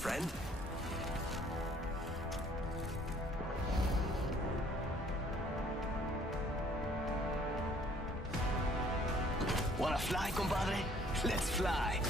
friend. Wanna fly, compadre? Let's fly.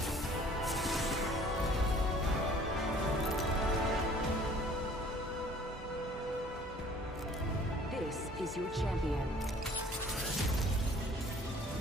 This is your champion.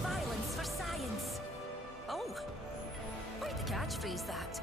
Violence for science. Oh, quite the catchphrase that.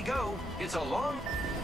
We go. It's a long...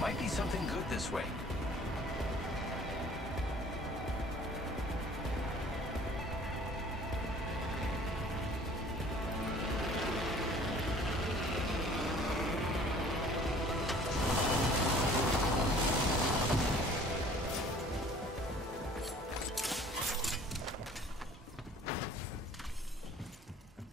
Might be something good this way.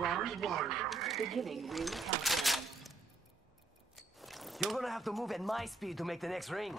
Round one. Beginning ring countdown. You're gonna have to move at my speed to make the next ring.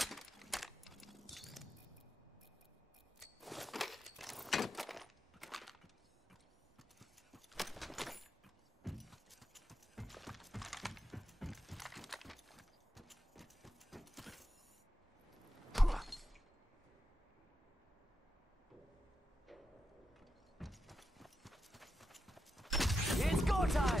It's go time!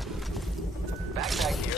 Backpack here.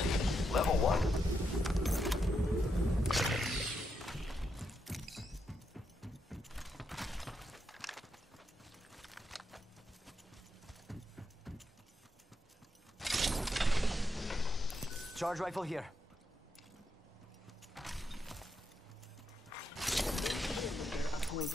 Level one. Charge rifle here. Appointed.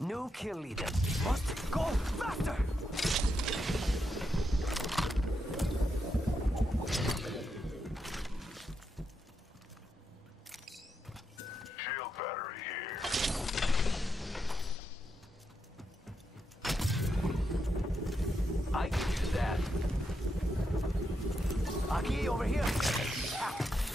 New kill leader. Must go faster!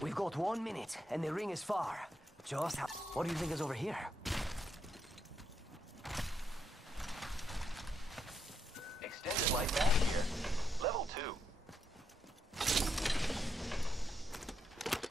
We've got one minute, and the ring is far. Just how... What do you think is over here? Extended light mag here. Level two.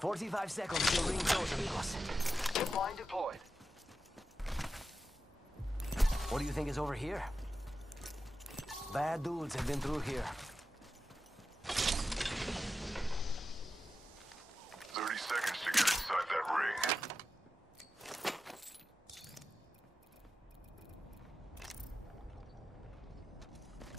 45 seconds till ring close, amigos. Deployed. What do you think is over here? Bad dudes have been through here. 30 seconds to get inside that ring.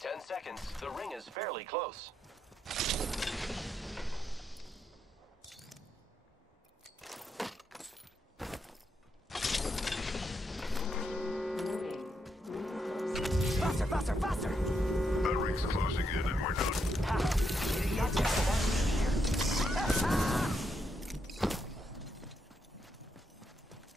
Ten seconds. The ring is fairly close.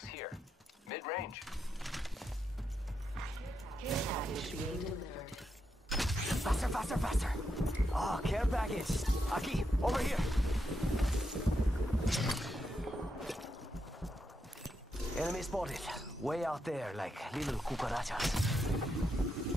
Here. Mid-range. Care package being delivered. Faster, faster, faster. Oh, care package. Aquí, over here. Enemy spotted. Way out there, like little cucarachas.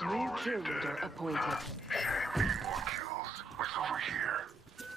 New already kill leader appointed. Shame, need more kills. What's over here?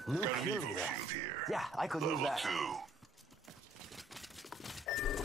New Got an kill leader. shield here. Yeah, I could use that. two.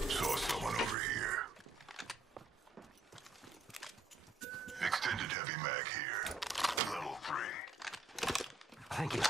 Saw someone over here. Extended heavy mag here. Level three. Thank you.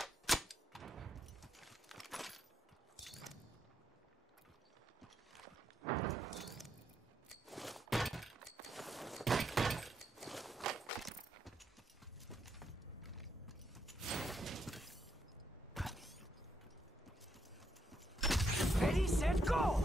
Set, go!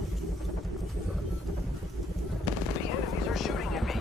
The enemies are shooting at me.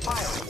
Firing.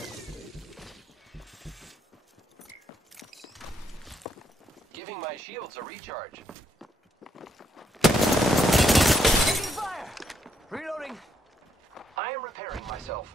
Giving my shields a recharge. Taking fire! Reloading. I am repairing myself.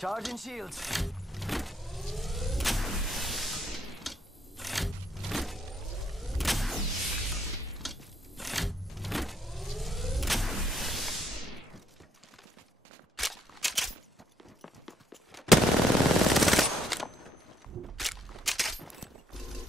Charging shields.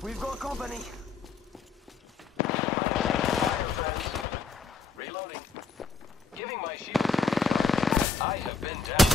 We've got company. Fire, friends. Reloading. Giving my shields a recharge. I have been down.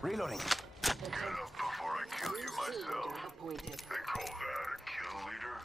Reloading. Get up before I kill you Kill myself. leader appointed. They call that a kill leader?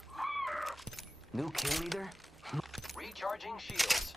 New kill leader? Recharging shields.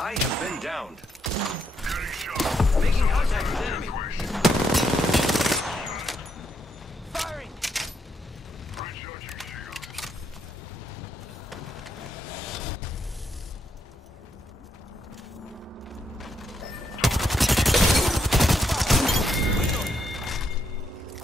I have been downed. Getting shot. Making contact with enemy. Firing! Recharging shields.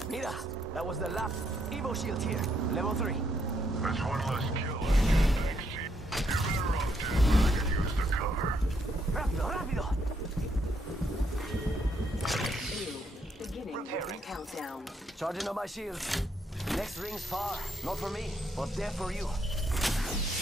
Mira, that was the last Evo shield here. Level 3. That's one less kill. Thanks, Chief. You're better off dead than I could use the cover. Rápido, rápido! Two. Beginning Repairing. countdown. Charging on my shields. Next ring's far. Not for me, but death for you.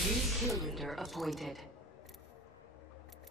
New kill leader appointed.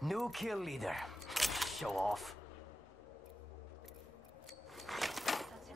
New kill leader. Show off.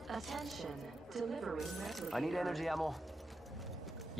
Attention. Delivering replicator. I need energy ammo.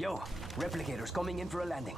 Yo, replicators coming in for a landing.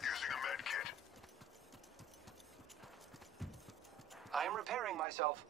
Using a med kit. I am repairing myself.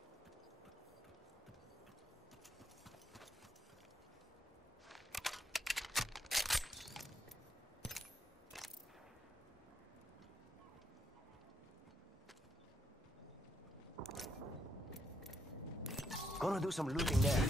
Gonna do some looting there.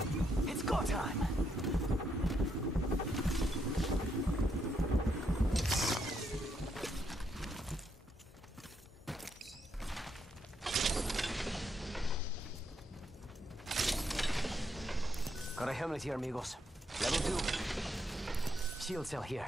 It's go time! Got a helmet here, amigos. Level 2. Shield cell here.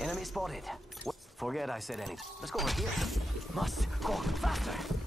Enemy spotted. Forget I said anything. Let's go over here. Must go faster.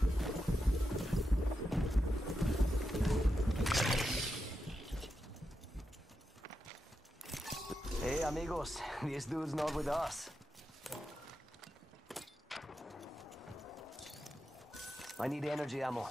Amigos. This dude's not with us. I need energy ammo.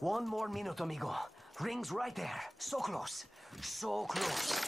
One more minute, amigo. Ring's right there. So close. So close.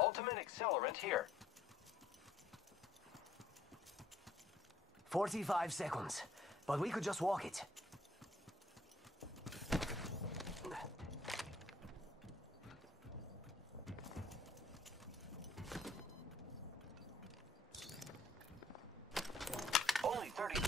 Ultimate accelerant here. 45 seconds. But we could just walk it. Only 30.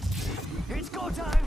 It's go time!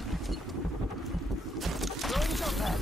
Throwing jump pad.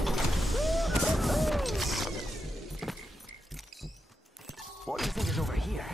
What do you think is over here?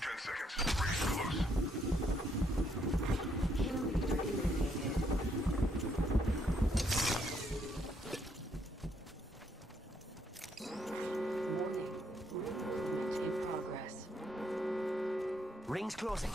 Ten seconds. Rings close. Kill leader eliminated. Warning. Movement in progress. Ring's closing.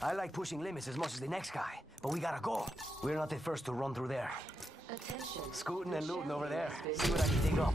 I like pushing limits as much as the next guy, but we gotta go. We're not the first to run through there. Attention. Scooting and looting over there. See what I can dig up.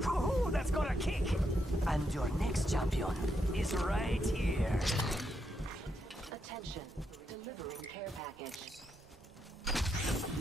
Woohoo, that's got a kick! And your next champion is right here. Attention. Delivering care package.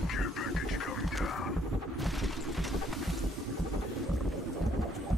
Care package coming down.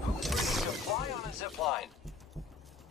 Who's ready to fly on a zip line?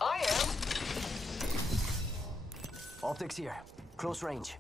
I am. Optics here. Close range.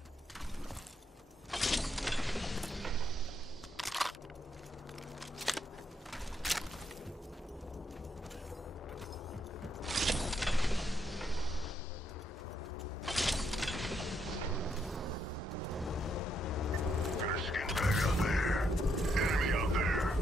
Got a skin bag out there. Enemy out there.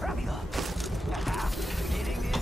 Rápido! Getting in.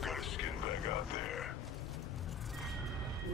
Got a skin bag out there.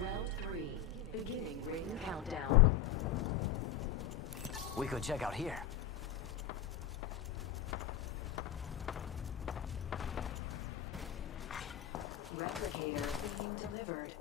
Round three. Beginning ring countdown. We could check out here. Replicator being delivered.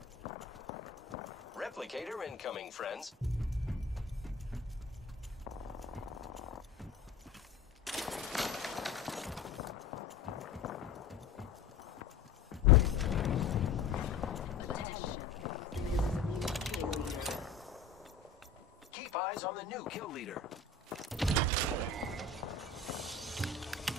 Replicator incoming, friends.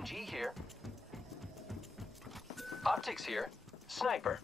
SMG here. Optics here. Sniper.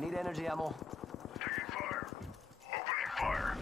I need energy ammo. Taking fire. Opening fire.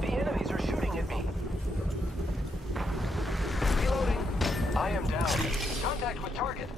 The enemies are shooting at me. Reloading. I am down. Contact with target.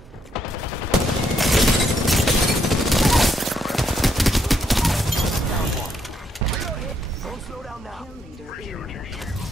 Down one. Don't slow down now. Kill leader Recharging eliminated.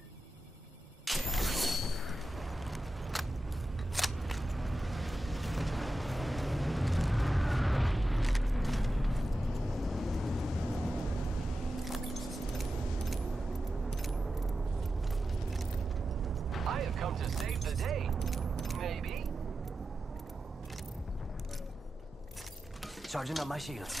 Charging up my shields.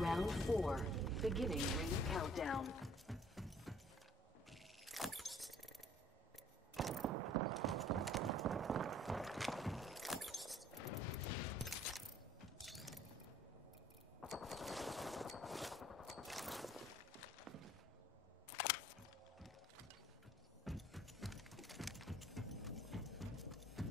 Round four, beginning ring countdown.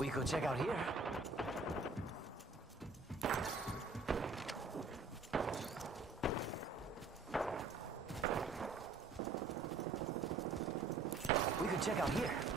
We could check out here. We could check out here.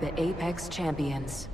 the Apex Champions.